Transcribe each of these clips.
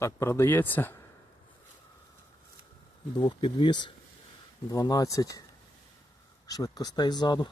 Так, продається. Двохпідвіз, 12 швидкостей ззаду.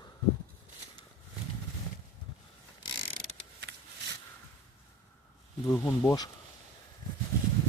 Двигун Bosch.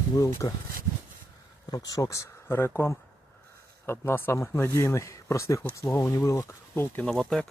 Вилка RockShox Recon. Одна з самих надійних простих в обслуговуванні вилок. Втулки Новатек.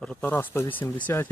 Ротора 180.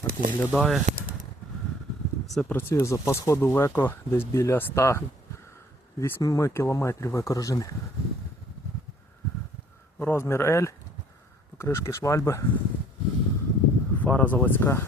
Так виглядає. Все працює запас ходу в еко десь біля 108 км в екорежимі. Розмір L, покришки швальби, фара заводська,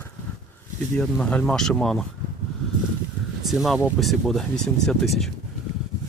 під'єднана гальма Shimano. Ціна в описі буде 80 тисяч.